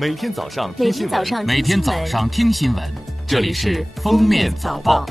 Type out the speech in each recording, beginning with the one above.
每天早上听新闻，每天早上听新闻，这里是《封面早报》。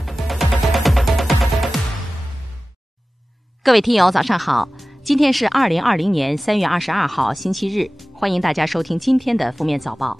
各位听友，早上好！今天是二零二零年三月二十二号，星期日，欢迎大家收听今天的《封面早报》。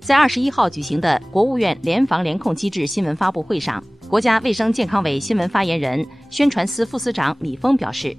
在二十一号举行的国务院联防联控机制新闻发布会上，国家卫生健康委新闻发言人、宣传司副司长米峰表示。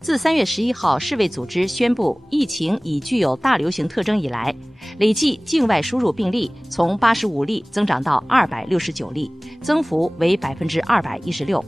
自三月十一号世卫组织宣布疫情已具有大流行特征以来，累计境外输入病例从八十五例增长到二百六十九例，增幅为百分之二百一十六，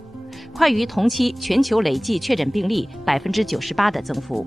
快于同期全球累计确诊病例百分之九十八的增幅。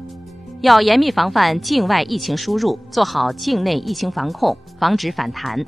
要严密防范境外疫情输入，做好境内疫情防控，防止反弹。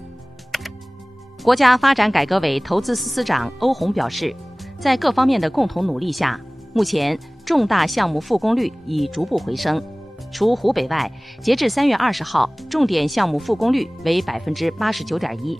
国家发展改革委投资司司长欧红表示，在各方面的共同努力下，目前。重大项目复工率已逐步回升，除湖北外，截至三月二十号，重点项目复工率为百分之八十九点一，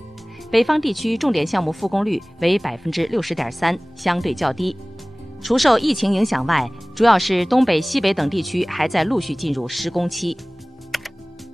北方地区重点项目复工率为百分之六十点三，相对较低。除受疫情影响外，主要是东北、西北等地区还在陆续进入施工期。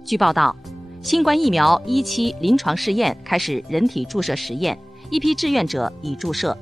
据报道，新冠疫苗一期临床试验开始人体注射实验，一批志愿者已注射。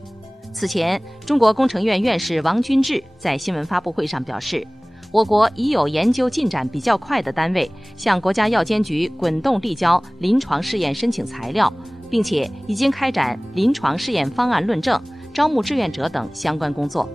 此前，中国工程院院士王军志在新闻发布会上表示，我国已有研究进展比较快的单位向国家药监局滚动递交临床试验申请材料，并且已经开展临床试验方案论证、招募志愿者等相关工作。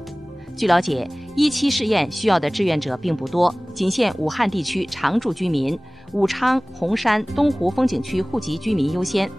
据了解，一期试验需要的志愿者并不多，仅限武汉地区常住居民、武昌、洪山、东湖风景区户籍居民优先，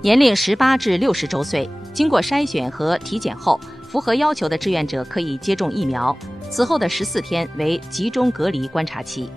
年龄十八至六十周岁。经过筛选和体检后，符合要求的志愿者可以接种疫苗。此后的十四天为集中隔离观察期。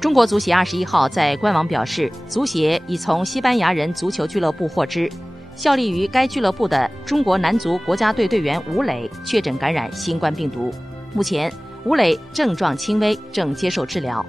中国足协二十一号在官网表示，足协已从西班牙人足球俱乐部获知，效力于该俱乐部的中国男足国家队队员吴磊确诊感染新冠病毒。目前，吴磊症状轻微，正接受治疗。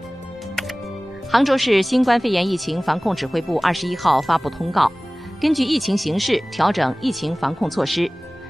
杭州市新冠肺炎疫情防控指挥部二十一号发布通告。根据疫情形势调整疫情防控措施，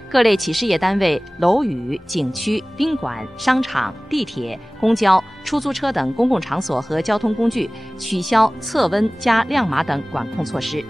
各类企事业单位、楼宇、景区、宾馆、商场、地铁、公交、出租车等公共场所和交通工具取消测温加亮码等管控措施。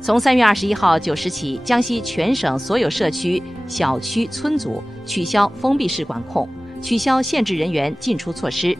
从三月二十一号九时起，江西全省所有社区、小区、村组取消封闭式管控，取消限制人员进出措施。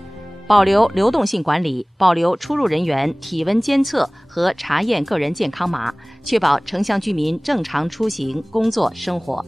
保留流动性管理，保留出入人员体温监测和查验个人健康码，确保城乡居民正常出行、工作、生活。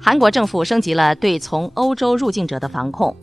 韩国政府升级了对从欧洲入境者的防控，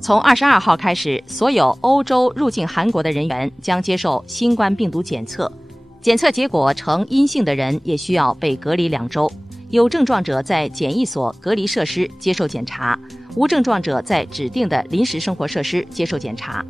从二十二号开始，所有欧洲入境韩国的人员将接受新冠病毒检测，检测结果呈阴性的人也需要被隔离两周，有症状者在检疫所、隔离设施接受检查。无症状者在指定的临时生活设施接受检查。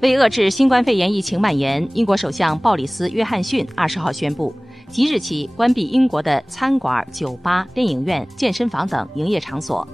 为遏制新冠肺炎疫情蔓延，英国首相鲍里斯·约翰逊二十号宣布，即日起关闭英国的餐馆、酒吧、电影院、健身房等营业场所。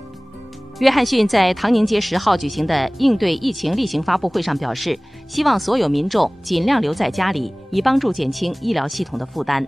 约翰逊在唐宁街十号举行的应对疫情例行发布会上表示，希望所有民众尽量留在家里，以帮助减轻医疗系统的负担。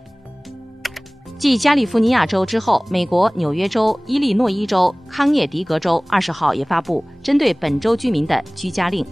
继加利福尼亚州之后，美国纽约州、伊利诺伊州、康涅狄格州二十号也发布针对本州居民的居家令。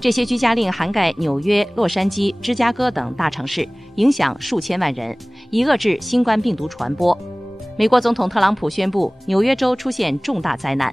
这些居家令涵盖纽约、洛杉矶、芝加哥等大城市，影响数千万人，以遏制新冠病毒传播。美国总统特朗普宣布，纽约州出现重大灾难。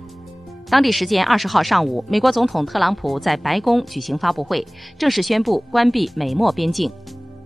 当地时间二十号上午，美国总统特朗普在白宫举行发布会，正式宣布关闭美墨边境。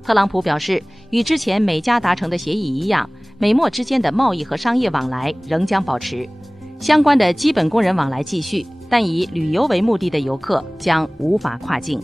特朗普表示，与之前美加达成的协议一样。美墨之间的贸易和商业往来仍将保持，相关的基本工人往来继续，但以旅游为目的的游客将无法跨境。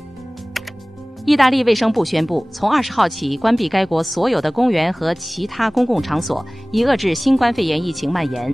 意大利卫生部宣布，从二十号起关闭该国所有的公园和其他公共场所，以遏制新冠肺炎疫情蔓延。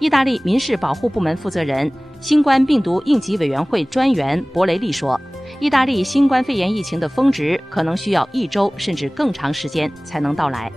意大利民事保护部门负责人、新冠病毒应急委员会专员博雷利说：“意大利新冠肺炎疫情的峰值可能需要一周甚至更长时间才能到来。”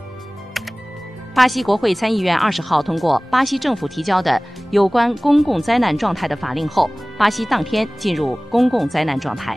巴西国会参议院二十号通过巴西政府提交的有关公共灾难状态的法令后，巴西当天进入公共灾难状态。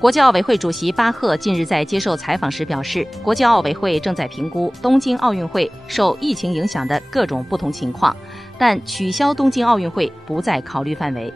国际奥委会主席巴赫近日在接受采访时表示，国际奥委会正在评估东京奥运会受疫情影响的各种不同情况，但取消东京奥运会不在考虑范围。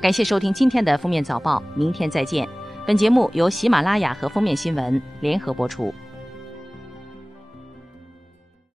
感谢收听今天的封面早报，明天再见。本节目由喜马拉雅和封面新闻联合播出。